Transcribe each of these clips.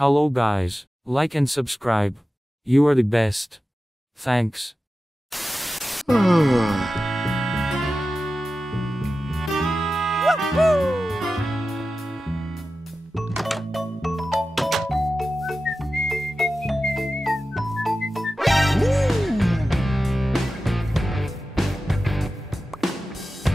Hello guys, like and subscribe. You are the best. Thanks.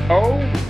Oh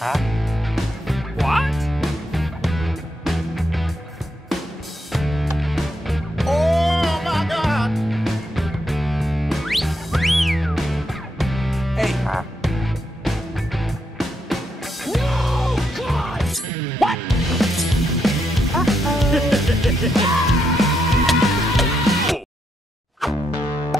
Huh? What?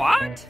What?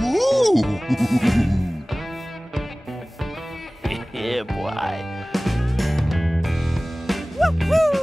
Ooh. yeah, boy. Nice.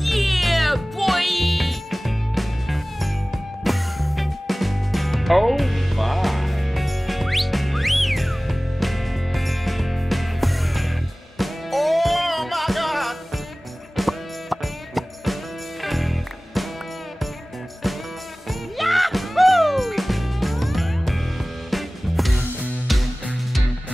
Yeah, boy! Oh my. Oh my god! Yeah,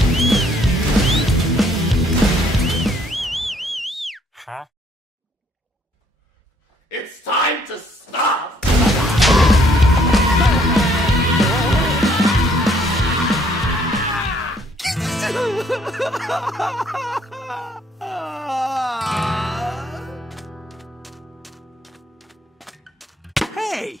Hey!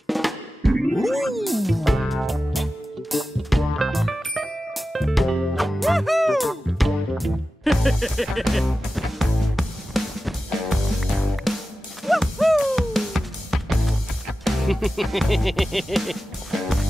Oh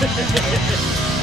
Yeah.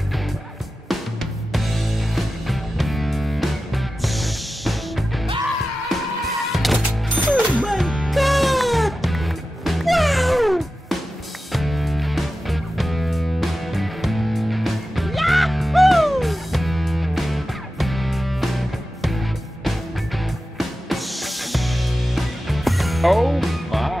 Oh my.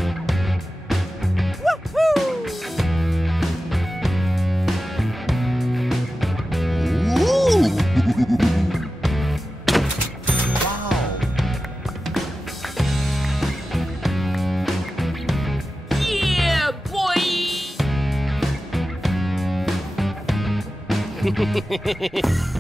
Yeah, boy.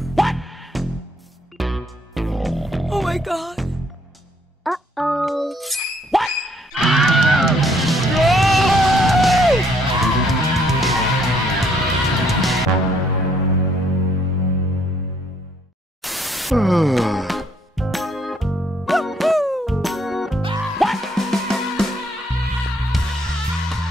my god.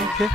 Okay.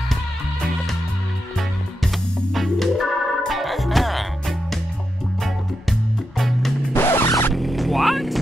What?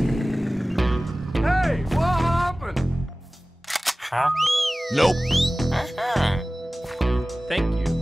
Hey, what happened? Huh? Nope. Thank you.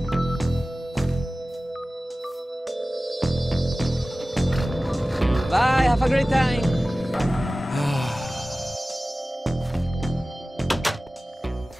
Bye, have a great time.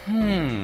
Hmm.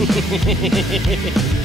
Yeah,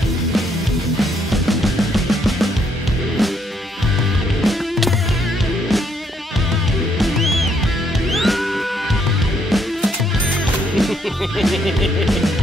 boy.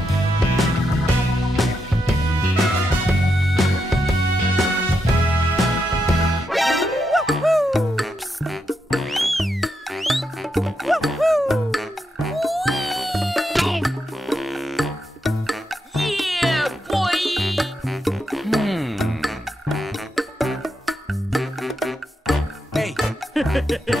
Yeah.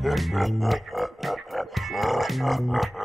Uh-oh.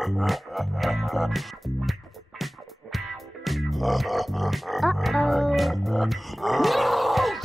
No,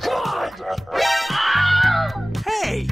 God! Hey!